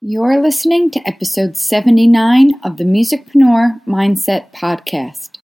You're listening to episode 79 of the Musicpreneur Mindset Podcast.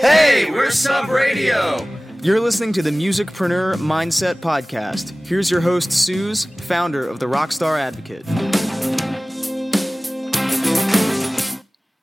Hey, we're Sub Radio. You're listening to the Musicpreneur Mindset Podcast. Here's your host, Suze, founder of the Rockstar Advocate.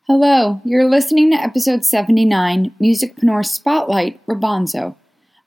Hello, you're listening to episode 79 Musicpreneur Spotlight Robonzo.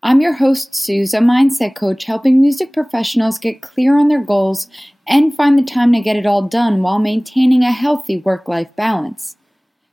I'm your host, Suze, a mindset coach helping music professionals get clear on their goals and find the time to get it all done while maintaining a healthy work life balance.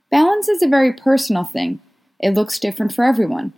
Balance is a very personal thing, it looks different for everyone.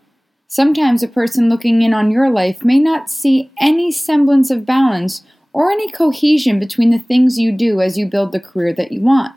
Sometimes a person looking in on your life may not see any semblance of balance or any cohesion between the things you do as you build the career that you want.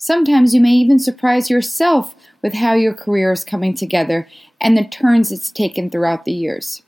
Sometimes you may even surprise yourself with how your career is coming together and the turns it's taken throughout the years.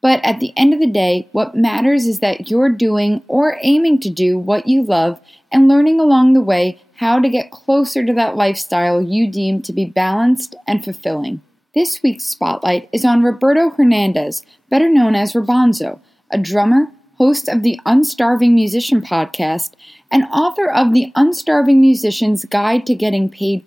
But at the end of the day, what matters is that you're doing or aiming to do what you love and learning along the way how to get closer to that lifestyle you deem to be balanced and fulfilling. This week's spotlight is on Roberto Hernandez, better known as Robonzo, a drummer, host of the Unstarving Musician podcast, and author of The Unstarving Musician's Guide to Getting Paid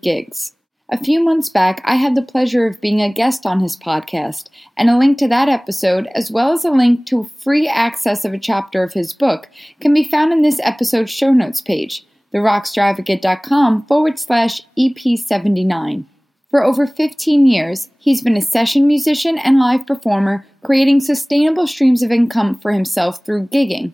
Gigs. A few months back, I had the pleasure of being a guest on his podcast, and a link to that episode, as well as a link to free access of a chapter of his book, can be found in this episode's show notes page, therockstaradvocate.com forward slash EP79. For over 15 years, he's been a session musician and live performer, creating sustainable streams of income for himself through gigging,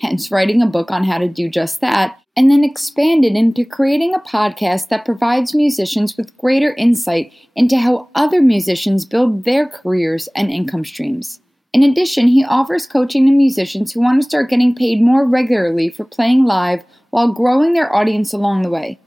hence writing a book on how to do just that, and then expanded into creating a podcast that provides musicians with greater insight into how other musicians build their careers and income streams. In addition, he offers coaching to musicians who want to start getting paid more regularly for playing live while growing their audience along the way.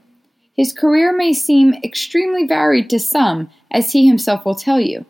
His career may seem extremely varied to some, as he himself will tell you.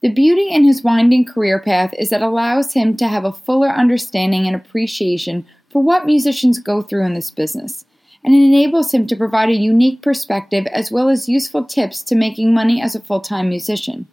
The beauty in his winding career path is that it allows him to have a fuller understanding and appreciation for what musicians go through in this business, and it enables him to provide a unique perspective as well as useful tips to making money as a full time musician.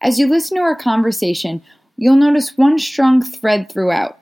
As you listen to our conversation, you'll notice one strong thread throughout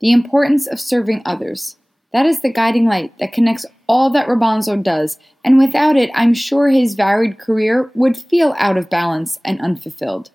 the importance of serving others. That is the guiding light that connects all that Robonzo does, and without it, I'm sure his varied career would feel out of balance and unfulfilled.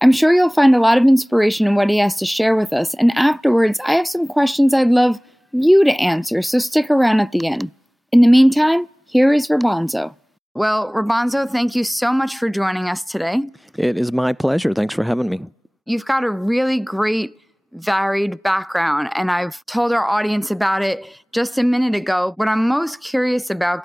I'm sure you'll find a lot of inspiration in what he has to share with us, and afterwards, I have some questions I'd love you to answer, so stick around at the end. In the meantime, here is Robonzo. Well, Robonzo, thank you so much for joining us today. It is my pleasure. Thanks for having me. You've got a really great, varied background, and I've told our audience about it just a minute ago. What I'm most curious about,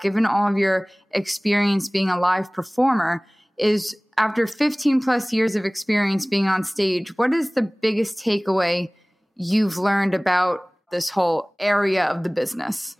given all of your experience being a live performer, is after 15 plus years of experience being on stage, what is the biggest takeaway you've learned about this whole area of the business?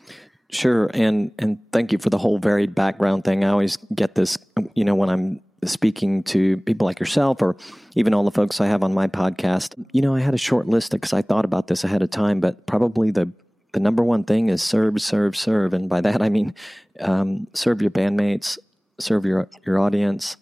Sure, and and thank you for the whole varied background thing. I always get this, you know, when I'm speaking to people like yourself or even all the folks I have on my podcast. You know, I had a short list because I thought about this ahead of time, but probably the the number one thing is serve, serve, serve, and by that I mean um, serve your bandmates, serve your your audience,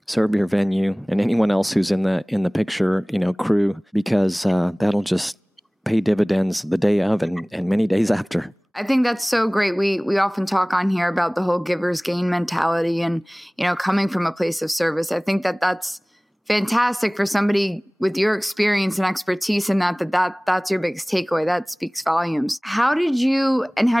serve your venue and anyone else who's in the in the picture, you know, crew, because uh, that'll just pay dividends the day of and, and many days after. I think that's so great. We we often talk on here about the whole givers gain mentality and you know coming from a place of service. I think that that's fantastic for somebody with your experience and expertise in that that, that that's your biggest takeaway. That speaks volumes. How did you and how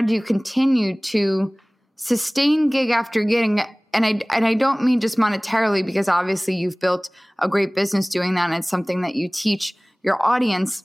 do you continue to sustain gig after gig and I and I don't mean just monetarily because obviously you've built a great business doing that and it's something that you teach your audience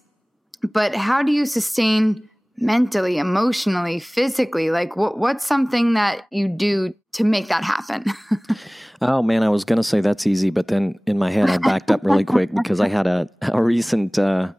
but how do you sustain mentally emotionally physically like what what's something that you do to make that happen? Oh man i was going to say that's easy but then in my head i backed up really quick because i had a, a recent uh,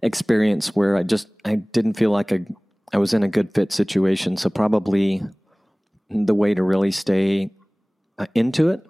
experience where i just i didn't feel like a, i was in a good fit situation. So probably the way to really stay uh, into it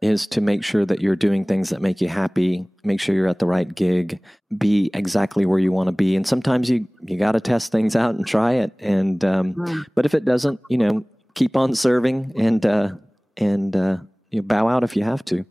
is to make sure that you're doing things that make you happy, make sure you're at the right gig, be exactly where you want to be. And sometimes you you got to test things out and try it. And um, mm. but if it doesn't, you know, keep on serving and uh, and uh, you bow out if you have to.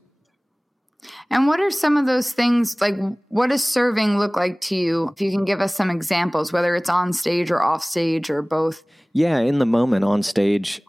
And what are some of those things like what does serving look like to you? If you can give us some examples, whether it's on stage or off stage or both. Yeah, in the moment on stage,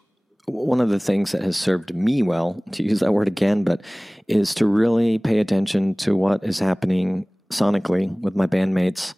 one of the things that has served me well, to use that word again, but is to really pay attention to what is happening sonically with my bandmates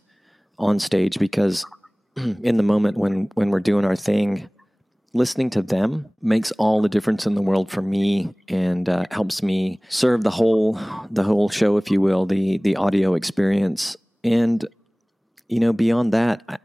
on stage because in the moment when when we're doing our thing, listening to them makes all the difference in the world for me and uh, helps me serve the whole the whole show, if you will, the the audio experience. And you know, beyond that, I,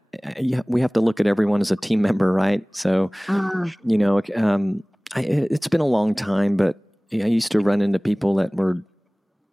we have to look at everyone as a team member, right? So, uh. you know, um, I, it's been a long time, but I used to run into people that were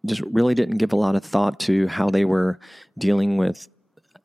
just really didn't give a lot of thought to how they were dealing with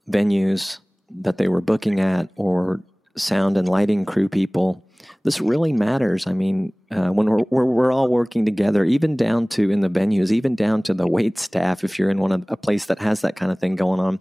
venues that they were booking at or sound and lighting crew people. This really matters. I mean, uh, when we're, we're, we're all working together, even down to in the venues, even down to the wait staff, if you're in one of a place that has that kind of thing going on,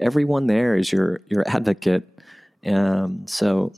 everyone there is your your advocate. Um, so,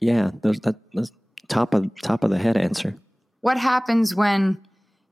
yeah, those, that, that's top of top of the head answer. What happens when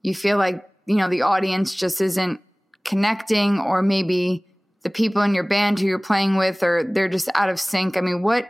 you feel like you know the audience just isn't connecting, or maybe the people in your band who you're playing with, or they're just out of sync? I mean, what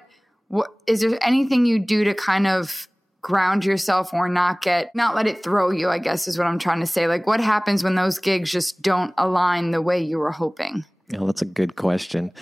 what is there anything you do to kind of ground yourself or not get not let it throw you i guess is what i'm trying to say like what happens when those gigs just don't align the way you were hoping yeah that's a good question.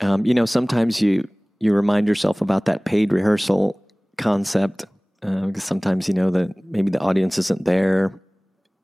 Um, you know sometimes you you remind yourself about that paid rehearsal concept uh, because sometimes you know that maybe the audience isn't there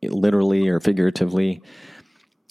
literally or figuratively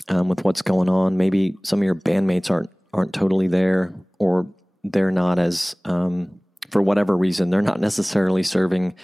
um, with what's going on. Maybe some of your bandmates aren't aren't totally there or they're not as um, for whatever reason they're not necessarily serving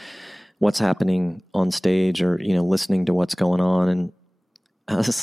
what's happening on stage or you know listening to what's going on. And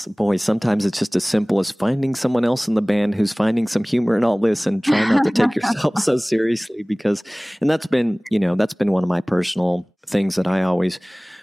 boy sometimes it's just as simple as finding someone else in the band who's finding some humor in all this and trying not to take yourself so seriously because and that's been you know that's been one of my personal things that i always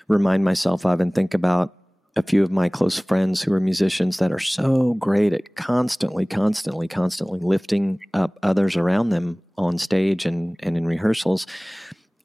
remind myself of and think about a few of my close friends who are musicians that are so great at constantly, constantly, constantly lifting up others around them on stage and, and in rehearsals.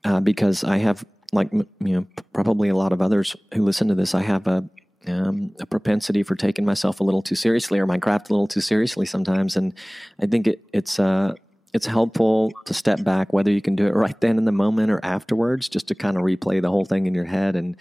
Uh, because I have, like, you know, probably a lot of others who listen to this, I have a, um, a propensity for taking myself a little too seriously or my craft a little too seriously sometimes. And I think it, it's, uh, it's helpful to step back, whether you can do it right then in the moment or afterwards, just to kind of replay the whole thing in your head and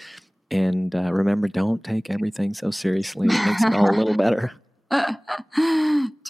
and uh, remember, don't take everything so seriously. It makes it all a little better.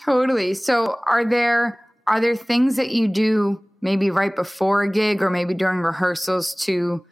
totally. So, are there are there things that you do maybe right before a gig or maybe during rehearsals to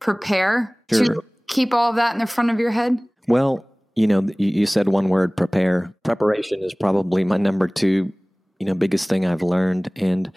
prepare sure. to keep all of that in the front of your head? Well, you know, you said one word, prepare. Preparation is probably my number two, you know, biggest thing I've learned. And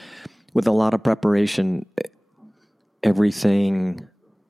with a lot of preparation, everything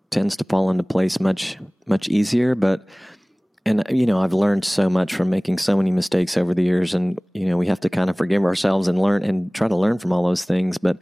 tends to fall into place much much easier. But and you know I've learned so much from making so many mistakes over the years, and you know we have to kind of forgive ourselves and learn and try to learn from all those things. But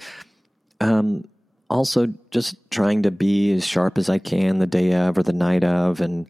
um, also just trying to be as sharp as I can the day of or the night of, and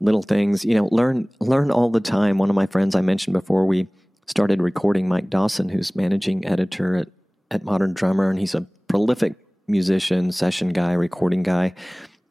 little things. You know, learn learn all the time. One of my friends I mentioned before we started recording, Mike Dawson, who's managing editor at at Modern Drummer, and he's a prolific musician, session guy, recording guy.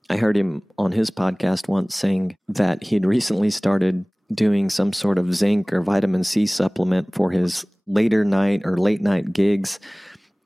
I heard him on his podcast once saying that he'd recently started doing some sort of zinc or vitamin C supplement for his later night or late night gigs.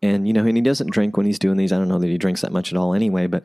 And, you know, and he doesn't drink when he's doing these. I don't know that he drinks that much at all anyway, but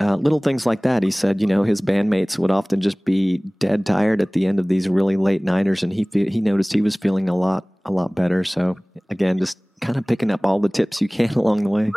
uh, little things like that. He said, you know, his bandmates would often just be dead tired at the end of these really late nighters, and he fe- he noticed he was feeling a lot a lot better. So again, just kind of picking up all the tips you can along the way.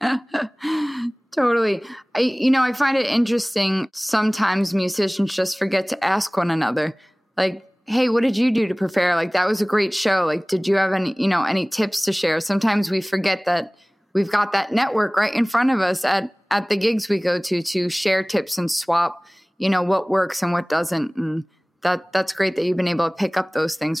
Totally. I you know, I find it interesting sometimes musicians just forget to ask one another. Like, "Hey, what did you do to prepare? Like that was a great show. Like did you have any, you know, any tips to share?" Sometimes we forget that we've got that network right in front of us at at the gigs we go to to share tips and swap, you know, what works and what doesn't. And that that's great that you've been able to pick up those things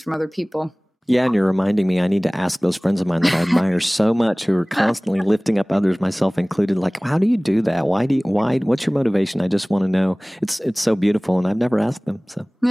from other people. Yeah, and you're reminding me I need to ask those friends of mine that I admire so much who are constantly lifting up others, myself included. Like, how do you do that? Why do you, why? What's your motivation? I just want to know. It's it's so beautiful, and I've never asked them. So,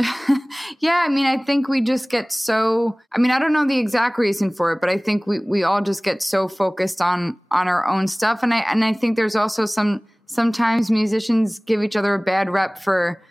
yeah, I mean, I think we just get so. I mean, I don't know the exact reason for it, but I think we we all just get so focused on on our own stuff, and I and I think there's also some sometimes musicians give each other a bad rep for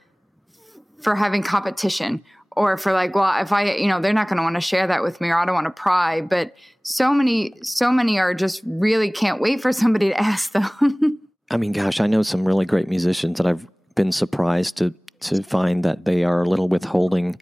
for having competition or for like well if i you know they're not going to want to share that with me or i don't want to pry but so many so many are just really can't wait for somebody to ask them i mean gosh i know some really great musicians that i've been surprised to to find that they are a little withholding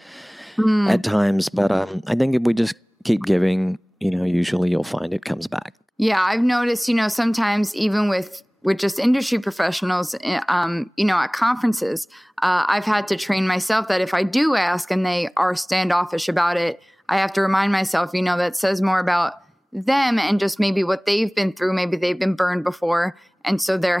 mm. at times but um, i think if we just keep giving you know usually you'll find it comes back yeah i've noticed you know sometimes even with with just industry professionals, eh, um, you know, at conferences, uh, I've had to train myself that if I do ask and they are standoffish about it, I have to remind myself, you know, that says more about them and just maybe what they've been through. Maybe they've been burned before, and so they're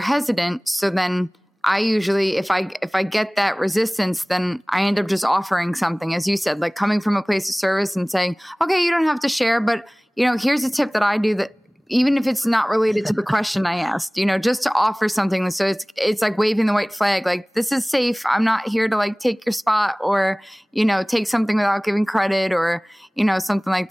hesitant. So then I usually, if I if I get that resistance, then I end up just offering something, as you said, like coming from a place of service and saying, okay, you don't have to share, but you know, here's a tip that I do that even if it's not related to the question I asked, you know, just to offer something. So it's it's like waving the white flag, like this is safe. I'm not here to like take your spot or you know take something without giving credit or you know something like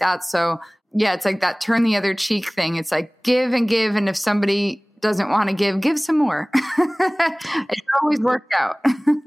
that. So yeah, it's like that turn the other cheek thing. It's like give and give, and if somebody doesn't want to give, give some more. it always worked out.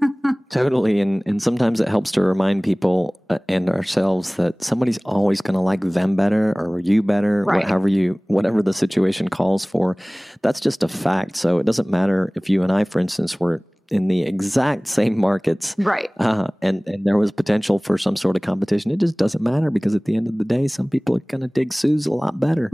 totally, and and sometimes it helps to remind people uh, and ourselves that somebody's always going to like them better or you better, right. whatever you whatever the situation calls for. That's just a fact. So it doesn't matter if you and I, for instance, were in the exact same markets, right? Uh, and and there was potential for some sort of competition. It just doesn't matter because at the end of the day, some people are going to dig Suze a lot better,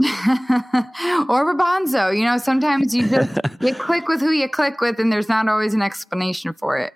or Robonzo. You know, sometimes you just you click with who you click with, and there's not always an explanation for it.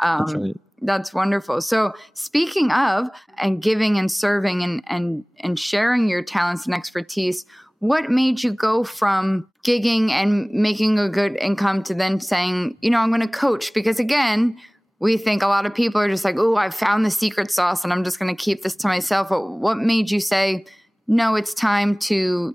Um, That's right. That's wonderful. So speaking of and giving and serving and and and sharing your talents and expertise, what made you go from gigging and making a good income to then saying, you know, I'm going to coach? Because again, we think a lot of people are just like, oh, I've found the secret sauce and I'm just going to keep this to myself. But what made you say, no, it's time to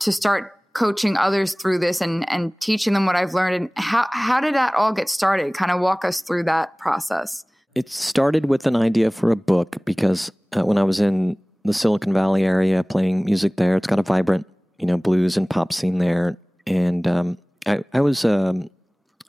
to start coaching others through this and and teaching them what I've learned? And how how did that all get started? Kind of walk us through that process. It started with an idea for a book because uh, when I was in the Silicon Valley area playing music there, it's got a vibrant you know blues and pop scene there, and um, I, I was um,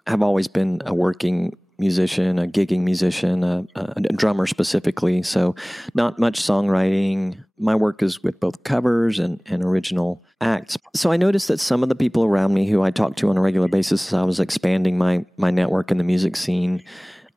have always been a working musician, a gigging musician, a, a, drummer specifically. So, not much songwriting. My work is with both covers and, and original acts. So, I noticed that some of the people around me who I talked to on a regular basis as I was expanding my, my network in the music scene,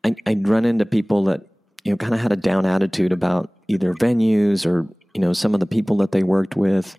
I, I'd run into people that, you know, kind of had a down attitude about either venues or, you know, some of the people that they worked with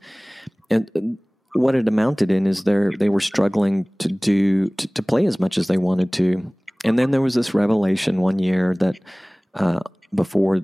and what it amounted in is they they were struggling to do to, to, play as much as they wanted to. And then there was this revelation one year that uh, before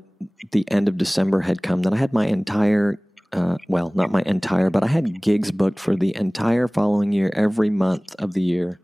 the end of December had come that I had my entire uh, well, not my entire, but I had gigs booked for the entire following year, every month of the year.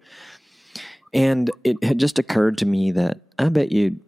And it had just occurred to me that I bet you,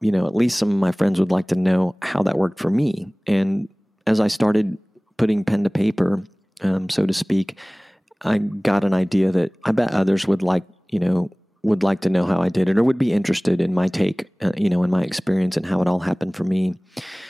you know, at least some of my friends would like to know how that worked for me. And as I started putting pen to paper, um, so to speak, I got an idea that I bet others would like, you know, would like to know how I did it or would be interested in my take, uh, you know, in my experience and how it all happened for me.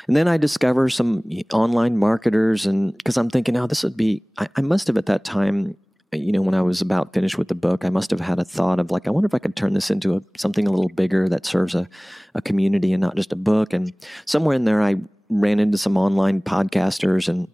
And then I discover some online marketers, and because I'm thinking, oh, this would be, I, I must have at that time you know, when I was about finished with the book, I must have had a thought of like, I wonder if I could turn this into a, something a little bigger that serves a, a community and not just a book. And somewhere in there, I ran into some online podcasters and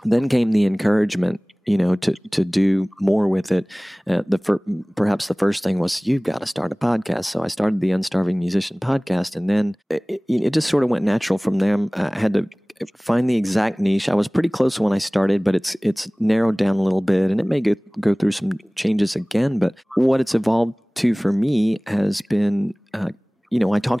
then came the encouragement you know to to do more with it. Uh, the fir- perhaps the first thing was you've got to start a podcast. So i started the unstarving musician podcast and then it, it just sort of went natural from there. I had to find the exact niche. I was pretty close when i started but it's it's narrowed down a little bit and it may go, go through some changes again but what it's evolved to for me has been uh, you know i talk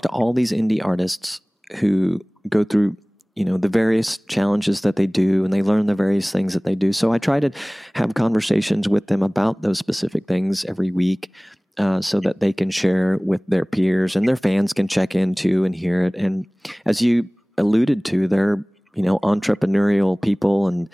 to all these indie artists who go through you know the various challenges that they do and they learn the various things that they do. So i try to have conversations with them about those specific things every week uh, so that they can share with their peers and their fans can check into and hear it. And as you alluded to they're you know entrepreneurial people and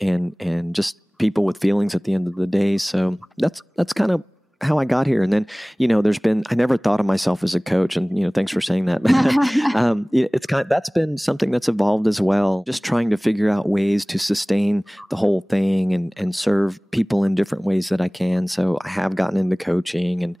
and and just people with feelings at the end of the day. So that's that's kind of how I got here. And then, you know, there's been, I never thought of myself as a coach and, you know, thanks for saying that. um, it's kind of, that's been something that's evolved as well. Just trying to figure out ways to sustain the whole thing and, and serve people in different ways that I can. So I have gotten into coaching and,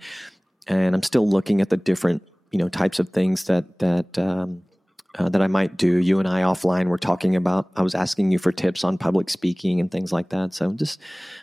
and I'm still looking at the different you know types of things that that um, uh, that I might do. You and I offline were talking about. I was asking you for tips on public speaking and things like that. So just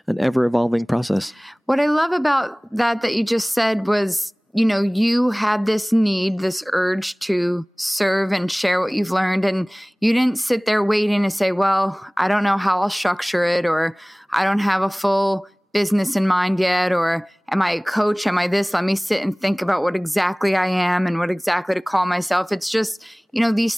an ever evolving process. What I love about that that you just said was you know, you had this need, this urge to serve and share what you've learned. And you didn't sit there waiting to say, well, I don't know how I'll structure it, or I don't have a full business in mind yet, or am I a coach? Am I this? Let me sit and think about what exactly I am and what exactly to call myself. It's just, you know, these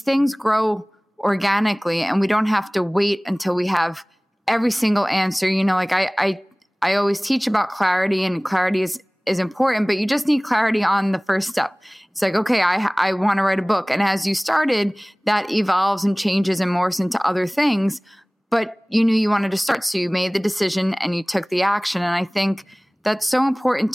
things grow organically and we don't have to wait until we have every single answer. You know, like I, I, I always teach about clarity and clarity is is important, but you just need clarity on the first step. It's like, okay, I, I want to write a book. And as you started, that evolves and changes and morphs into other things. But you knew you wanted to start. So you made the decision and you took the action. And I think that's so important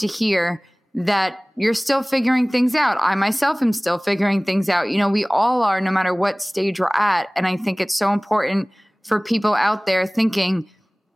to hear that you're still figuring things out. I myself am still figuring things out. You know, we all are, no matter what stage we're at. And I think it's so important for people out there thinking,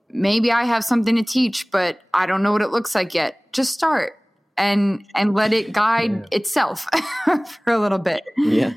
maybe I have something to teach, but I don't know what it looks like yet just start and and let it guide yeah. itself for a little bit. Yeah.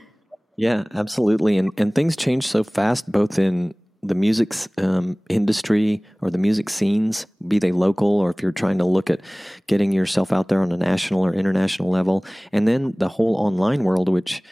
Yeah, absolutely. And and things change so fast both in the music um, industry or the music scenes, be they local or if you're trying to look at getting yourself out there on a national or international level, and then the whole online world, which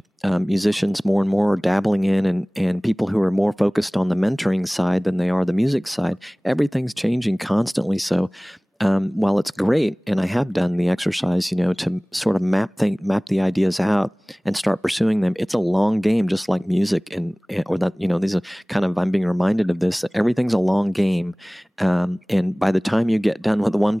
um, musicians more and more are dabbling in, and, and people who are more focused on the mentoring side than they are the music side. Everything's changing constantly. So um, while it's great, and I have done the exercise, you know, to sort of map think, map the ideas out and start pursuing them. It's a long game, just like music, and or that you know, these are kind of I'm being reminded of this. That everything's a long game, um, and by the time you get done with one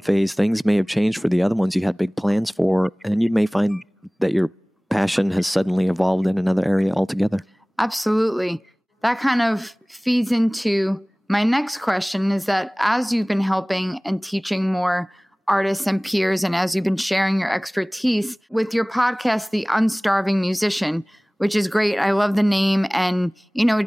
phase, things may have changed for the other ones you had big plans for, and you may find that your passion has suddenly evolved in another area altogether. Absolutely, that kind of feeds into my next question is that as you've been helping and teaching more artists and peers, and as you've been sharing your expertise with your podcast, The Unstarving Musician, which is great. I love the name. And, you know, it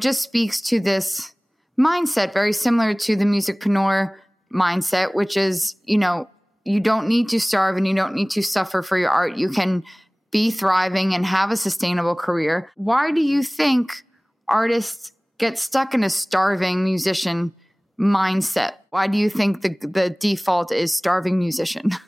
just speaks to this mindset very similar to the musicpreneur mindset, which is, you know, you don't need to starve and you don't need to suffer for your art. You can be thriving and have a sustainable career. Why do you think artists get stuck in a starving musician mindset? Why do you think the the default is starving musician?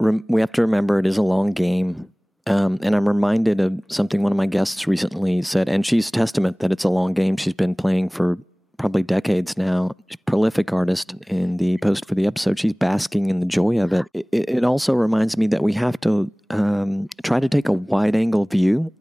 We have to remember it is a long game. Um, and I'm reminded of something one of my guests recently said, and she's testament that it's a long game. She's been playing for probably decades now. prolific artist. In the post for the episode, she's basking in the joy of it. It, it also reminds me that we have to um, try to take a wide angle view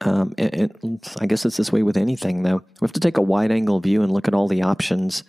um, I guess it's this way with anything, though. We have to take a wide angle view and look at all the options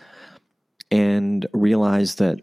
and realize that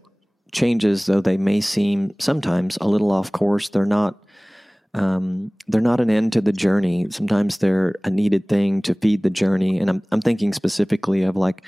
changes, though they may seem sometimes a little off course, they're not. Um, they're not an end to the journey. Sometimes they're a needed thing to feed the journey. And I'm, I'm thinking specifically of like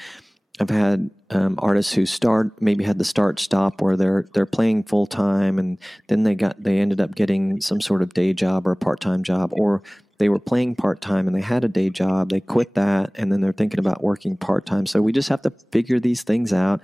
I've had um, artists who start maybe had the start stop where they're they're playing full time and then they got they ended up getting some sort of day job or a part time job or they were playing part time and they had a day job. They quit that and then they're thinking about working part time. So we just have to figure these things out.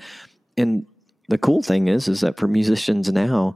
And the cool thing is, is that for musicians now,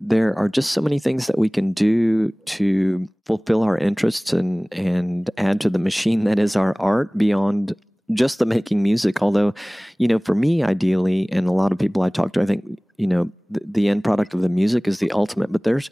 there are just so many things that we can do to fulfill our interests and and add to the machine that is our art beyond just the making music. Although, you know, for me, ideally, and a lot of people I talk to, I think you know the, the end product of the music is the ultimate. But there's,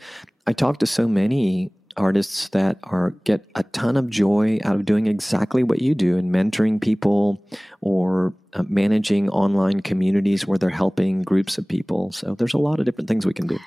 I talk to so many artists that are get a ton of joy out of doing exactly what you do and mentoring people or uh, managing online communities where they're helping groups of people. So there's a lot of different things we can do.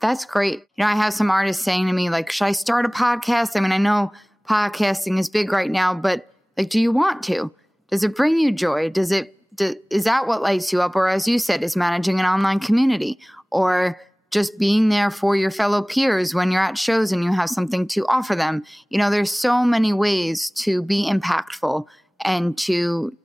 That's great. You know, I have some artists saying to me like, "Should I start a podcast?" I mean, I know podcasting is big right now, but like, do you want to? Does it bring you joy? Does it do, is that what lights you up or as you said is managing an online community or just being there for your fellow peers when you're at shows and you have something to offer them. You know, there's so many ways to be impactful and to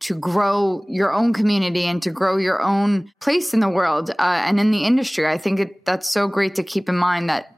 to grow your own community and to grow your own place in the world uh, and in the industry. I think it, that's so great to keep in mind that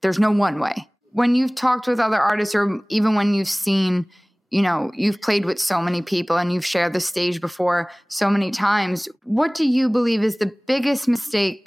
there's no one way. When you've talked with other artists, or even when you've seen, you know, you've played with so many people and you've shared the stage before so many times, what do you believe is the biggest mistake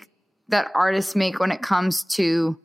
that artists make when it comes to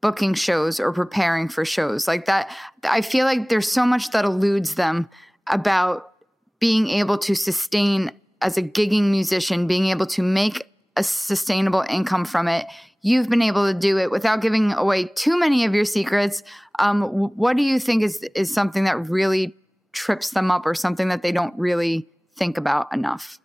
booking shows or preparing for shows. Like that i feel like there's so much that eludes them about being able to sustain as a gigging musician being able to make a sustainable income from it. You've been able to do it without giving away too many of your secrets. Um, what do you think is is something that really trips them up or something that they don't really think about enough?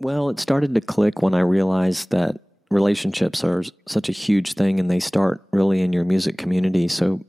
Well it started to click when i realized that relationships are such a huge thing and they start really in your music community. So,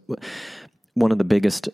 one of the biggest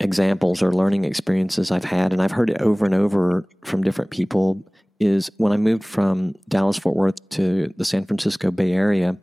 examples or learning experiences I've had, and I've heard it over and over from different people, is when I moved from Dallas Fort Worth to the San Francisco Bay Area.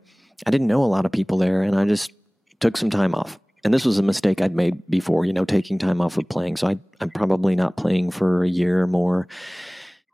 I didn't know a lot of people there, and I just took some time off. And this was a mistake I'd made before, you know, taking time off of playing. So I, I'm probably not playing for a year or more.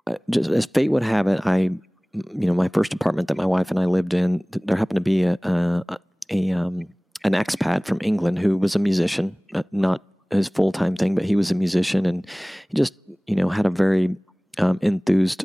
Uh, just as fate would have it, I you know, my first apartment that my wife and I lived in, there happened to be a, a, a um, an expat from England who was a musician, not his full time thing, but he was a musician, and he just you know had a very um, enthused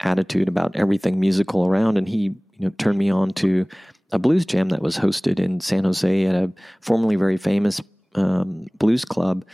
attitude about everything musical around, and he you know turned me on to a blues jam that was hosted in San Jose at a formerly very famous um, blues club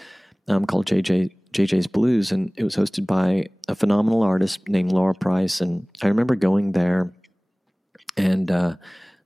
um, called JJ JJ's Blues, and it was hosted by a phenomenal artist named Laura Price. And I remember going there and uh,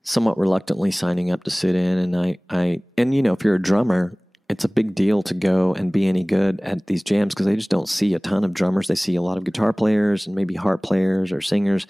somewhat reluctantly signing up to sit in. And I, I, and you know, if you're a drummer, it's a big deal to go and be any good at these jams because they just don't see a ton of drummers. They see a lot of guitar players and maybe harp players or singers.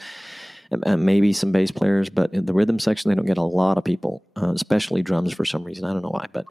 And maybe some bass players, but in the rhythm section, they don't get a lot of people, uh, especially drums for some reason. I don't know why, but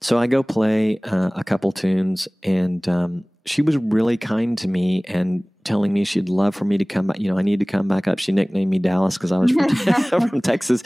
so I go play uh, a couple tunes, and um, she was really kind to me and telling me she'd love for me to come back. You know, I need to come back up. She nicknamed me Dallas because I was from, from Texas.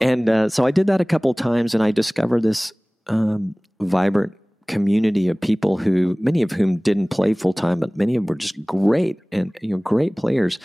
And uh, so I did that a couple times and I discovered this um, vibrant community of people who, many of whom didn't play full time, but many of them were just great and, you know, great players.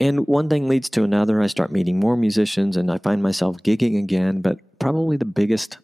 And one thing leads to another. I start meeting more musicians and I find myself gigging again. But probably the biggest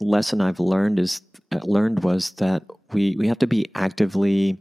lesson I've learned is uh, learned was that we we have to be actively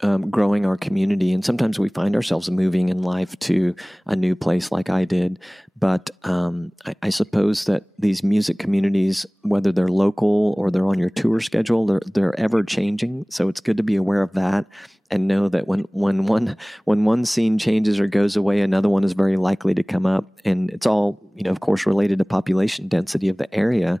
um, growing our community, and sometimes we find ourselves moving in life to a new place, like I did. But um, I, I, suppose that these music communities, whether they're local or they're on your tour schedule, they're they're ever changing. So it's good to be aware of that and know that when when one when one scene changes or goes away, another one is very likely to come up, and it's all you know, of course, related to population density of the area.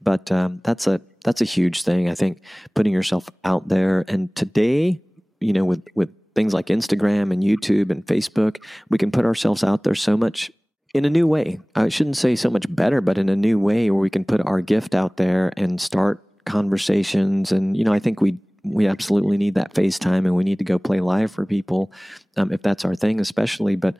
But um, that's a that's a huge thing. I think putting yourself out there, and today, you know, with with things like Instagram and YouTube and Facebook, we can put ourselves out there so much in a new way. I shouldn't say so much better, but in a new way where we can put our gift out there and start conversations. And you know, I think we we absolutely need that FaceTime and we need to go play live for people um, if that's our thing, especially. But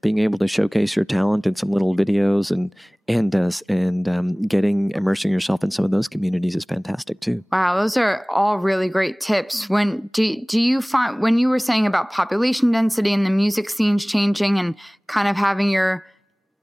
being able to showcase your talent in some little videos and and uh, and um, getting immersing yourself in some of those communities is fantastic too. Wow, those are all really great tips. When do do you find when you were saying about population density and the music scenes changing and kind of having your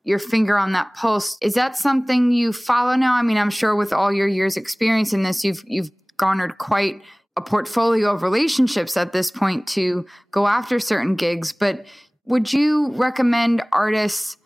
your finger on that pulse is that something you follow now i mean i'm sure with all your years experience in this you've you've garnered quite a portfolio of relationships at this point to go after certain gigs. But would you recommend artists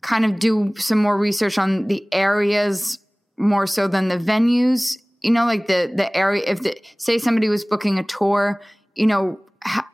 kind of do some more research on the areas more so than the venues? You know, like the the area. If the, say somebody was booking a tour, you know, ha,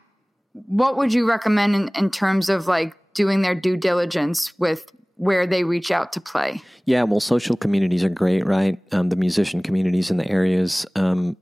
what would you recommend in, in terms of like doing their due diligence with where they reach out to play? Yeah, well, social communities are great, right? Um, the musician communities in the areas. Um,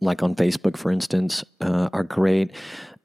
like on Facebook, for instance, uh, are great.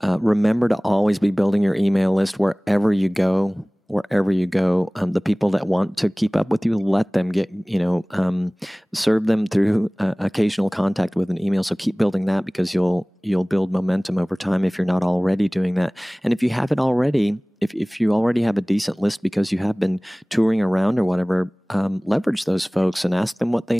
Uh, remember to always be building your email list wherever you go. Wherever you go, um, the people that want to keep up with you, let them get, you know, um, serve them through uh, occasional contact with an email. So keep building that because you'll you'll build momentum over time if you're not already doing that. And if you have it already, if if you already have a decent list because you have been touring around or whatever, um, leverage those folks and ask them what they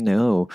know.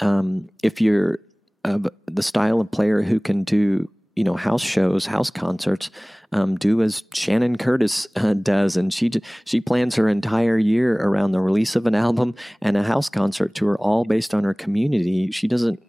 Um, if you're of the style of player who can do you know house shows, house concerts, um, do as Shannon Curtis uh, does, and she she plans her entire year around the release of an album and a house concert tour, all based on her community. She doesn't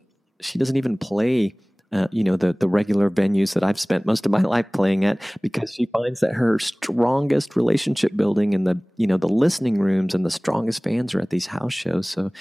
she doesn't even play uh, you know the the regular venues that I've spent most of my life playing at because she finds that her strongest relationship building in the you know the listening rooms and the strongest fans are at these house shows. So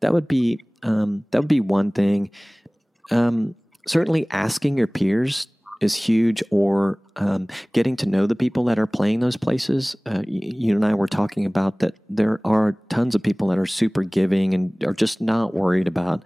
that would be um, that would be one thing. Um, certainly, asking your peers is huge, or um, getting to know the people that are playing those places. Uh, you and I were talking about that there are tons of people that are super giving and are just not worried about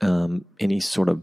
um, any sort of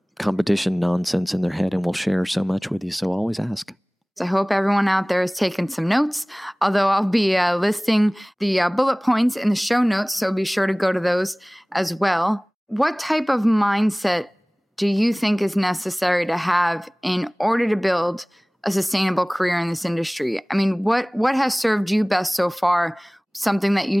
competition nonsense in their head and will share so much with you. So always ask. I hope everyone out there has taken some notes, although I'll be uh, listing the uh, bullet points in the show notes, so be sure to go to those as well. What type of mindset do you think is necessary to have in order to build a sustainable career in this industry? I mean, what what has served you best so far? Something that you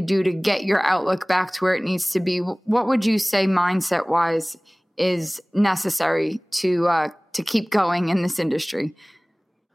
do to get your outlook back to where it needs to be. What would you say mindset wise is necessary to uh, to keep going in this industry?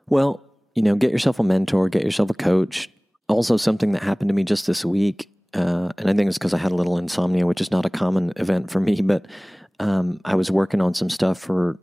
Well, you know, get yourself a mentor, get yourself a coach. Also, something that happened to me just this week, uh, and I think it's because I had a little insomnia, which is not a common event for me. But um, I was working on some stuff for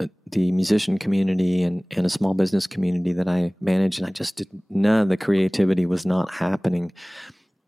uh, the musician community and, and a small business community that I manage, and I just did none the creativity was not happening.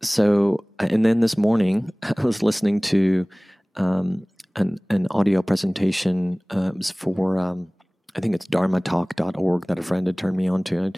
So, and then this morning, I was listening to um, an, an audio presentation uh, for um, I think it's dharmatalk.org that a friend had turned me on to.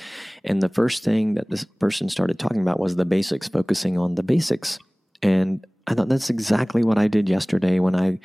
And the first thing that this person started talking about was the basics, focusing on the basics. And I thought that's exactly what I did yesterday when I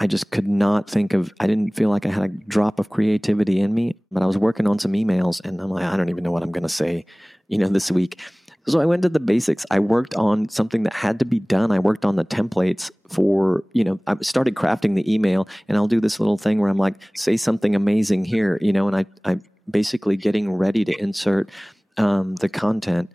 I just could not think of I didn't feel like I had a drop of creativity in me, but I was working on some emails and I'm like I don't even know what I'm going to say, you know, this week. So I went to the basics. I worked on something that had to be done. I worked on the templates for, you know, I started crafting the email and I'll do this little thing where I'm like, say something amazing here, you know, and I, I'm basically getting ready to insert um, the content.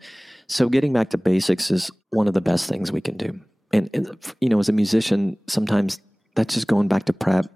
So getting back to basics is one of the best things we can do. And, and, you know, as a musician, sometimes that's just going back to prep,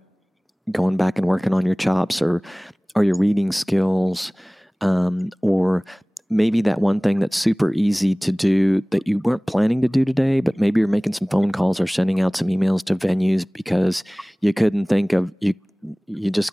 going back and working on your chops or, or your reading skills, um, or maybe that one thing that's super easy to do that you weren't planning to do today, but maybe you're making some phone calls or sending out some emails to venues because you couldn't think of you you just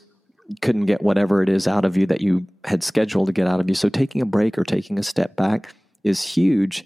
couldn't get whatever it is out of you that you had scheduled to get out of you. So taking a break or taking a step back is huge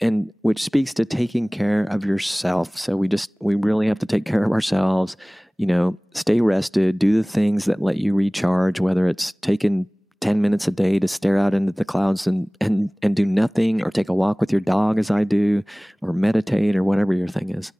and which speaks to taking care of yourself. So we just we really have to take care of ourselves, you know, stay rested, do the things that let you recharge, whether it's taking 10 minutes a day to stare out into the clouds and, and, and do nothing or take a walk with your dog as I do or meditate or whatever your thing is.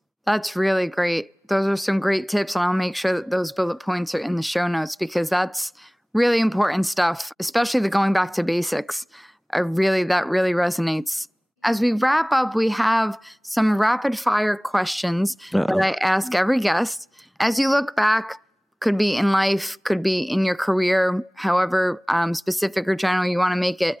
That's really great. Those are some great tips, and I'll make sure that those bullet points are in the show notes because that's really important stuff, especially the going back to basics. I really, that really resonates. As we wrap up, we have some rapid fire questions Uh-oh. that I ask every guest. As you look back could be in life, could be in your career, however um, specific or general you want to make it.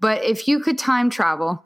But if you could time travel,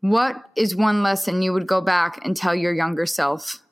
what is one lesson you would go back and tell your younger self?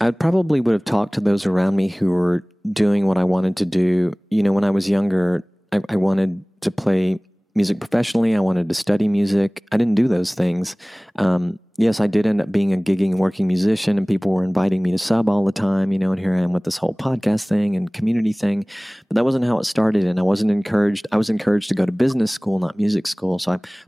I probably would have talked to those around me who were doing what I wanted to do. You know, when I was younger, I, I wanted to play music professionally. I wanted to study music. I didn't do those things. Um, yes, I did end up being a gigging working musician, and people were inviting me to sub all the time, you know. And here I am with this whole podcast thing and community thing. But that wasn't how it started, and I wasn't encouraged. I was encouraged to go to business school, not music school. So I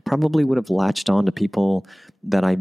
probably would have latched on to people that I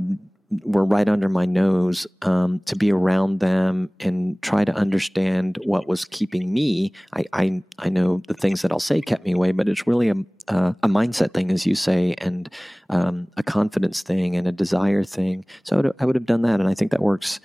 were right under my nose um, to be around them and try to understand what was keeping me. I, I, I know the things that I'll say kept me away, but it's really a, uh, a mindset thing, as you say, and um, a confidence thing and a desire thing. So I would, I would have done that, and I think that works.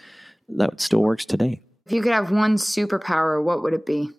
That still works today. If you could have one superpower, what would it be?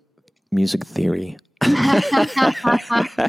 Music theory.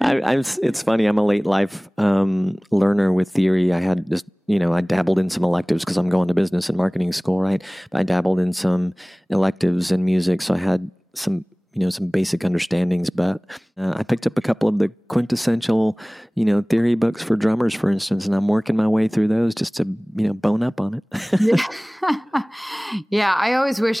I, it's funny. I'm a late life um, learner with theory. I had just, you know, I dabbled in some electives because I'm going to business and marketing school, right? I dabbled in some electives in music, so I had some you know some basic understandings but uh, i picked up a couple of the quintessential you know theory books for drummers for instance and i'm working my way through those just to you know bone up on it. Yeah. yeah i always wish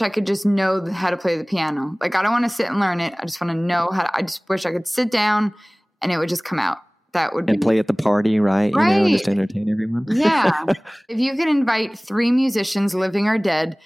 i could just know how to play the piano. Like i don't want to sit and learn it. I just want to know how to, i just wish i could sit down and it would just come out. That would be and be, play at the party right, right. you know just entertain everyone. Yeah. If you could invite three musicians living or dead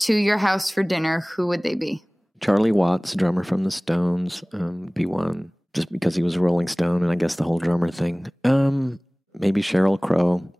to your house for dinner who would they be Charlie Watts, drummer from the Stones, um, be one, just because he was Rolling Stone, and I guess the whole drummer thing. Um, maybe Sheryl Crow.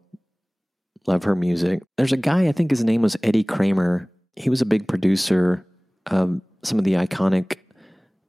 Love her music. There's a guy, I think his name was Eddie Kramer. He was a big producer of some of the iconic,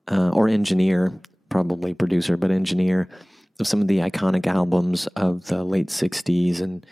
uh, or engineer, probably producer, but engineer of some of the iconic albums of the late 60s and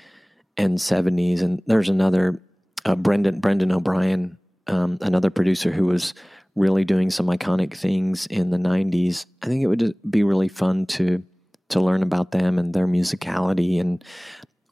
and 70s. And there's another, uh, Brendan, Brendan O'Brien, um, another producer who was really doing some iconic things in the 90s. I think it would be really fun to to learn about them and their musicality and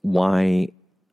why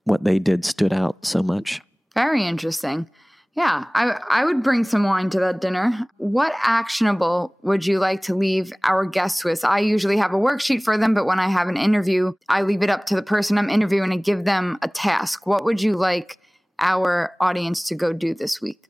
what they did stood out so much. Very interesting. Yeah, I, I would bring some wine to that dinner. What actionable would you like to leave our guests with? I usually have a worksheet for them, but when I have an interview, I leave it up to the person I'm interviewing and give them a task. What would you like our audience to go do this week?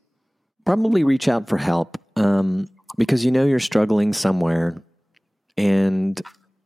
Probably reach out for help um, because you know you're struggling somewhere and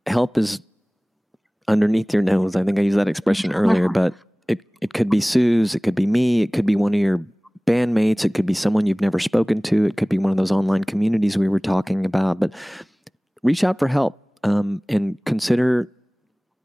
help is underneath your nose. I think I used that expression earlier, but it, it could be Suze, it could be me, it could be one of your bandmates, it could be someone you've never spoken to, it could be one of those online communities we were talking about. But reach out for help um, and consider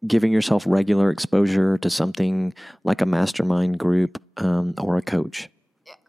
giving yourself regular exposure to something like a mastermind group um, or a coach.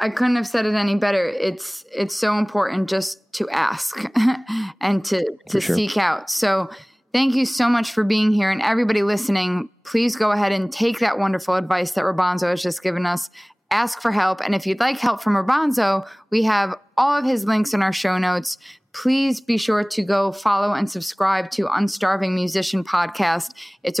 I couldn't have said it any better. It's it's so important just to ask and to to sure. seek out. So thank you so much for being here and everybody listening. Please go ahead and take that wonderful advice that Robonzo has just given us. Ask for help. And if you'd like help from Robonzo, we have all of his links in our show notes. Please be sure to go follow and subscribe to Unstarving Musician Podcast. It's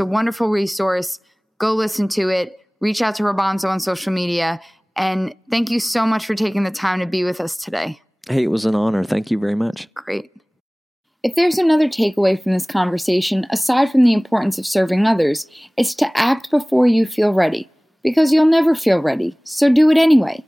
a wonderful resource. Go listen to it. Reach out to Robonzo on social media and thank you so much for taking the time to be with us today. Hey, it was an honor. Thank you very much. Great. If there's another takeaway from this conversation, aside from the importance of serving others, it's to act before you feel ready, because you'll never feel ready, so do it anyway.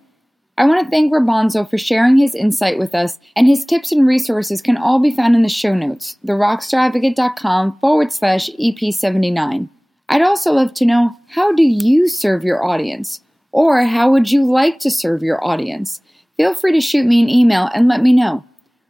I want to thank Robonzo for sharing his insight with us, and his tips and resources can all be found in the show notes, therockstaradvocate.com forward slash EP79. I'd also love to know how do you serve your audience? Or how would you like to serve your audience? Feel free to shoot me an email and let me know.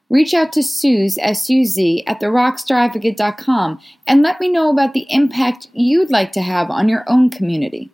Reach out to Suze, S-U-Z, at therockstaradvocate.com and let me know about the impact you'd like to have on your own community.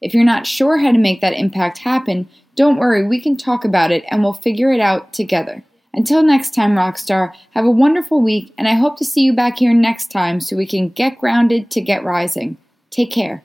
If you're not sure how to make that impact happen, don't worry, we can talk about it and we'll figure it out together. Until next time, Rockstar, have a wonderful week, and I hope to see you back here next time so we can get grounded to get rising. Take care.